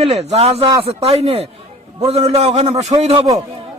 মিলে যা যা আছে তাই নিয়ে প্রয়োজন হলে ওখানে আমরা শহীদ হব।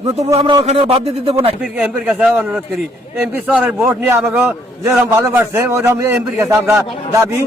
নতুবা আমরা ওখানে বাদ দিতে দেবো না। এমপির কাছে অনুরোধ করি। এমপি ভোট নিয়ে আমাকে যেরকম ভালোবাসছে ওইরকম এমপির কাছে আমরা দাবি।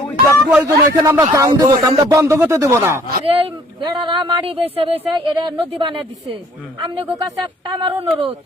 প্রয়োজন এখানে আমরা দেবো আমরা বন্ধ করতে দেবো না। এই বেড়ারা মারি বেছে বেছে এরা নদী বানিয়ে দিছে। আমনে গো কাছে একটা আমার অনুরোধ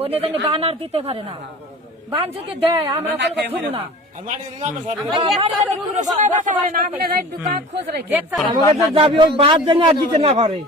ওই জানি বানার দিতে পারে না। বান যদি দেয় আমরা না আমরা। আমাদের দাবি ওই বাদ যেন আর দিতে না পারে।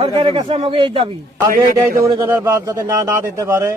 সরকারের কাছে আমাকে এই দাবি। আগে এটাই যে অনুদানের বাদ যাতে না না দিতে পারে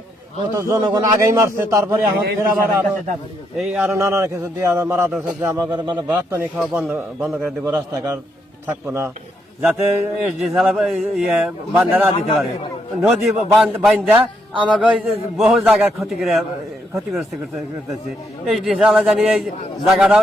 জনগণ আগেই মারছে তারপরে এখন ফের আবার এই আরও নানা কিছু দিয়ে আরও মারা ধরছে যে আমাদের মানে ভাত পানি খাওয়া বন্ধ বন্ধ করে দিব রাস্তাঘাট থাকব না। যাতে ইয়ে বান্ধা না দিতে পারে। নদী বান্ধ আমাকে বহু জায়গার ক্ষতি করে ক্ষতিগ্রস্ত করতে করতেছে। ডি সালা জানি এই জায়গাটা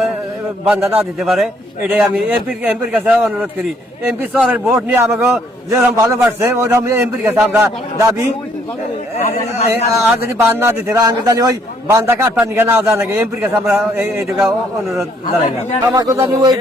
বান্ধা না দিতে পারে। এটাই আমি এমপির এমপির কাছে অনুরোধ করি। এমপি সরের ভোট নিয়ে আমাকে যেরকম ভালোবাসছে ওইরকম এমপির কাছে আমরা দাবি আর যদি বান না দিতে পারে জানি ওই নিকে না জানা লাগে এমপির কাছে আমরা এই- এইটুকু অনুরোধ জানাই। না আমাকে জানি ওই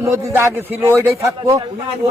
নদী যা আগে ছিল ওইটাই থাকব।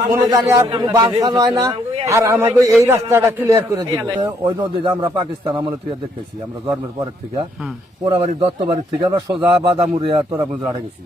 কোনো জানি আর কোনো বাঁধা হয় না। আর আমাকে এই রাস্তাটা ক্লিয়ার করে দিব। ওই নদীটা আমরা পাকিস্তান আমলে থেকে দেখতেছি আমরা জন্মের পরের থেকে। পোড়াবাড়ি দত্তবাড়ির থেকে আমরা সোজা বাদামুড়িয়া তোরাপুঞ্জ আটে গেছি।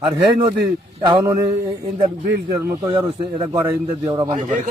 আর সেই নদী এখন উনি ইন্ডিয়ান ব্রিজের মতো ইয়ে রয়েছে এটা গড়ে ইন্ডিয়া দিয়ে ওরা বন্ধ করে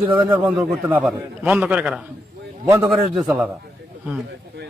যেন আর বন্ধ করতে না পারে। বন্ধ করে কারা? বন্ধ করে এসডিএস চালারা।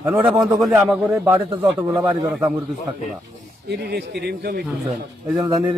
কারণ ওটা বন্ধ করলে আমার করে বাড়িতে যতগুলো বাড়ি ঘর আছে আমার কিছু থাকতো না। এই জন্য ধানের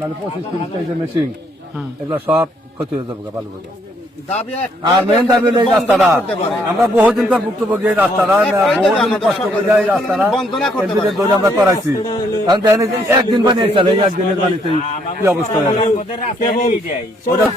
মানে পঁচিশ তিরিশটা এই যে মেশিন এগুলো সব ক্ষতি হয়ে যাবে আর মেন দাবি হলো এই রাস্তাটা। আমরা বহুদিন পর ভুক্তভোগী এই রাস্তাটা না, বহুদিন কষ্ট করে এই রাস্তাটা এমপিদের ধরে আমরা করাইছি। কারণ দেখেন যে একদিন বানিয়েছে এই একদিনের বাড়িতে কি অবস্থা ওটা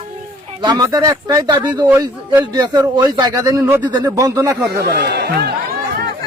আমাদের একটাই দাবি যে ওই এসডিএস এর ওই জায়গা যেন নদী যেন বন্ধ না করতে পারে।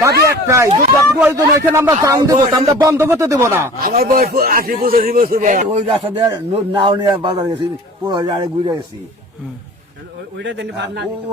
দাবি একটাই প্রয়োজন এখানে আমরা দেবো আমরা বন্ধ করতে দেবো না। আমার বয়স আশি পঁচাশি বছর ওই রাস্তা দিয়ে নাও নিয়ে বাজার গেছি পুরো আড়ে ঘুরে গেছি।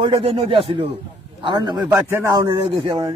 ওইটা দিয়ে নদী আমার বাচ্চা নাও নিয়ে গেছি আমার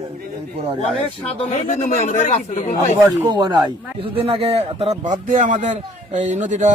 বয়স নাই। কিছুদিন আগে তারা বাদ দিয়ে আমাদের এই নদীটা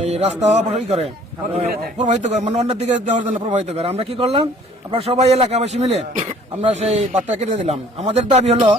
এই রাস্তা অপসারী করে প্রবাহিত করে মানে অন্যের দিকে দেওয়ার জন্য প্রবাহিত করে। আমরা কি করলাম? আমরা সবাই এলাকাবাসী মিলে আমরা সেই বাদটা কেটে দিলাম। আমাদের দাবি হলো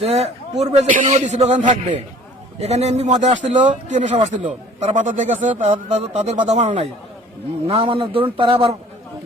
যে পূর্বে যেখানে নদী ছিল ওখানে থাকবে। এখানে এমনি মদে আসছিল টিএনএ সব আসছিল। তারা বাধা দিয়ে গেছে তাদের বাধা মানা নাই। না মানার ধরুন তারা আবার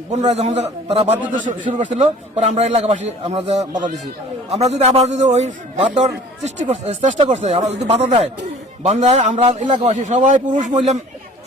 পুনরায় যখন তারা বাদ দিতে শুরু করছিল পরে আমরা এলাকাবাসী আমরা যে বাধা দিছি। আমরা যদি আবার যদি ওই বাদ দেওয়ার সৃষ্টি করছে চেষ্টা করছে আবার যদি বাধা দেয় বান্ধায় আমরা এলাকাবাসী সবাই পুরুষ মহিলা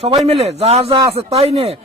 সবাই মিলে যা যা আছে তাই নিয়ে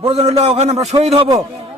প্রয়োজন হলে ওখানে আমরা শহীদ হব।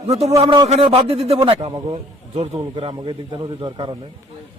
নতুবা আমরা ওখানে বাদ দিতে দেবো না। আমাকে জোর জবল করে আমাকে এদিক দিয়ে নদী দেওয়ার কারণে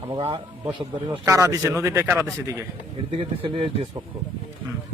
আমাকে বসত বাড়ি কারা দিছে? নদীটা কারা দিছে দিকে এর দিকে দিছিল এইচডিএস পক্ষ।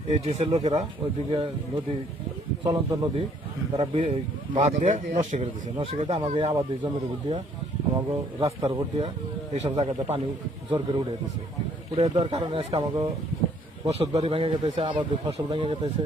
এইচডিএস এর লোকেরা ওইদিকে নদী চলন্ত নদী তারা বি- এই বাঁধ দিয়ে নষ্ট করে দিছে। নষ্ট করে আমাকে আবাদি জমির উপর দিয়া আমাকে রাস্তার উপর দিয়া এইসব জায়গাতে পানি জোর করে উঠে দিছে। উঠে দেওয়ার কারণে আজকে আমাকে বসত বাড়ি ভেঙে গেতেছে আবাদি ফসল ভেঙে গেতেছে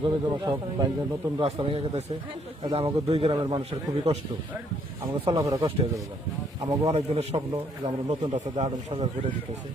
জমি জমা সব ভেঙে, নতুন রাস্তা ভেঙে গেতেছে এতে আমাকে দুই গ্রামের মানুষের খুবই কষ্ট। আমাকে চলাফেরা কষ্ট হয়ে যাবে। আমাকে অনেক দিনের স্বপ্ন যে আমরা নতুন রাস্তা আটন সাজা করে দিতেছে।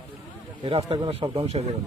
এই রাস্তাগুলো সব ধ্বংস হয়ে যাবে।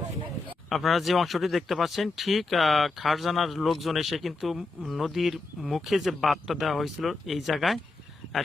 আপনারা যে অংশটি দেখতে পাচ্ছেন, ঠিক খারজানার লোকজন এসে কিন্তু নদীর মুখে যে বাঁধটা দেওয়া হয়েছিল এই জায়গায়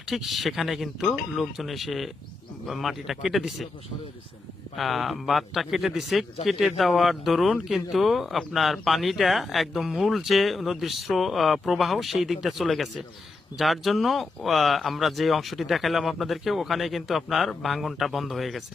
ঠিক সেখানে কিন্তু লোকজন এসে মাটিটা কেটে দিছে। বাঁধটা কেটে দিছে। কেটে দেওয়ার দরুন কিন্তু আপনার পানিটা একদম মূল যে নদীর প্রবাহ সেই দিকটা চলে গেছে। যার জন্য আমরা যে অংশটি দেখালাম আপনাদেরকে, ওখানে কিন্তু আপনার ভাঙনটা বন্ধ হয়ে গেছে।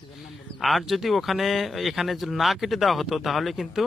আর যদি ওখানে, এখানে না কেটে দেওয়া হতো, তাহলে কিন্তু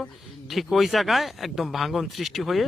ঠিক ওই জায়গায় একদম ভাঙন সৃষ্টি হয়ে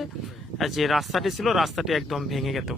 যে রাস্তাটি ছিল, রাস্তাটি একদম ভেঙে যেত